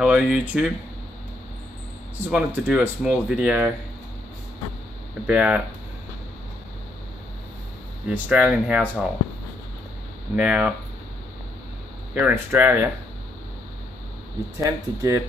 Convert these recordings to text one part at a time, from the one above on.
Hello YouTube. Just wanted to do a small video about the Australian household. Now, here in Australia, you tend to get, you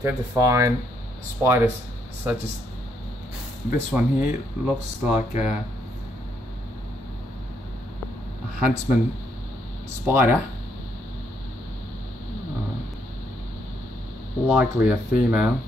tend to find spiders such as this one here looks like a, a huntsman spider uh, likely a female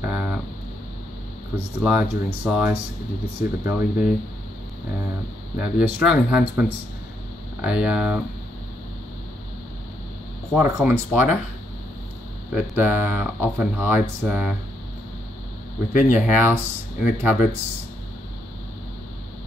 because it's larger in size if you can see the belly there uh, now the Australian huntsman's a uh, quite a common spider that uh, often hides uh, within your house, in the cupboards,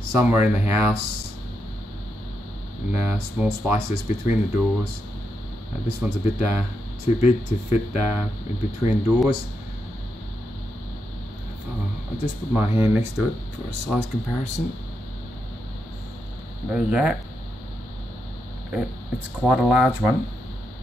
somewhere in the house, and uh, small spaces between the doors. Uh, this one's a bit uh, too big to fit uh, in between doors. Oh, I'll just put my hand next to it for a size comparison. There you go. It, it's quite a large one.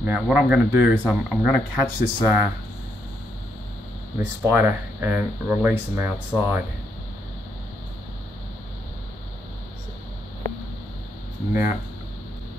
Now what I'm going to do is I'm, I'm going to catch this uh, this spider and release him outside. Now,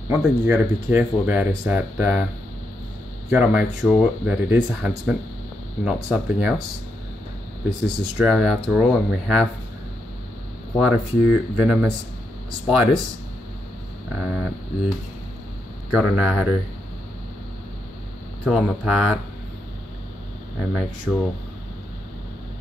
one thing you got to be careful about is that uh, you got to make sure that it is a huntsman, not something else. This is Australia after all, and we have quite a few venomous spiders. Uh, you got to know how to tell them apart and make sure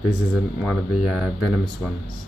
this isn't one of the uh, venomous ones.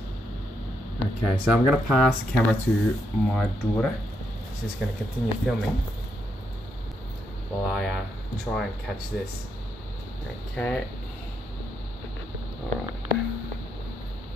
Okay, so I'm gonna pass the camera to my daughter. She's gonna continue filming while I uh, try and catch this. Okay. Alright.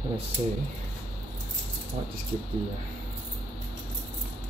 Let's see. I'll just give the.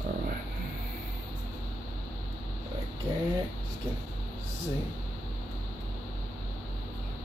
Uh, Alright. Okay, just gonna see.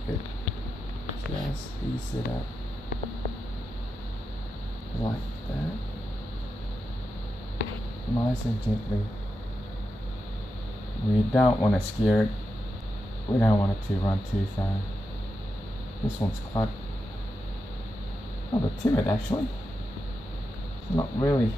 Good just ease it up like that nice and gently we don't want to scare it we don't want it to run too far this one's quite rather timid actually it's not really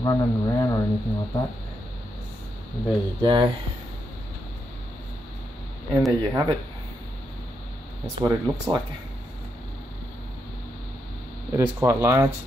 running around or anything like that there you go and there you have it that's what it looks like. It is quite large.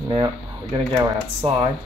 Now we're going to go outside.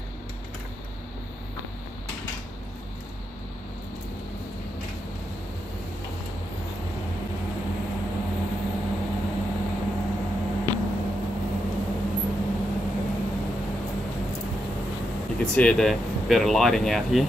You can see the better lighting out here.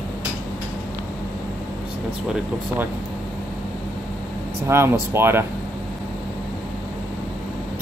So that's what it looks like. It's a harmless spider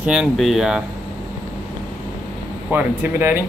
can be uh, quite intimidating,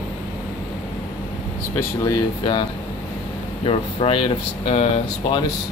especially if uh, you're afraid of uh, spiders.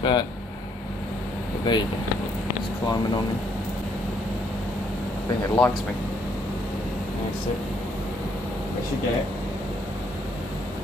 But, but there you go, it's climbing on me. I think it likes me. That's it. There she go.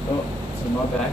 Oh, it's in my back.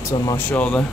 It's on my shoulder.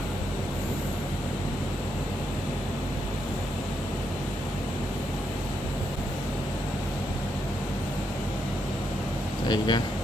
There you go.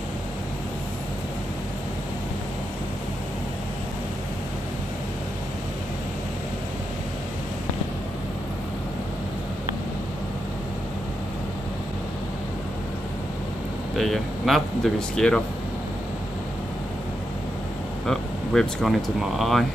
Go. Nothing to be scared of. Oh, web's gone into my eye.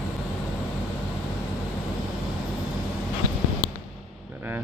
But, uh,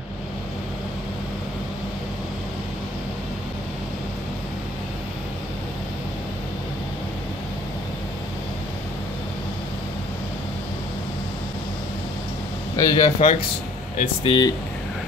there you go folks. It's the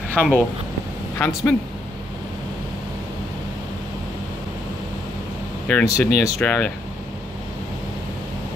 humble huntsman here in Sydney, Australia.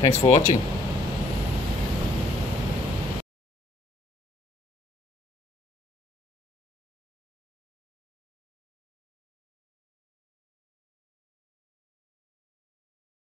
Thanks for watching.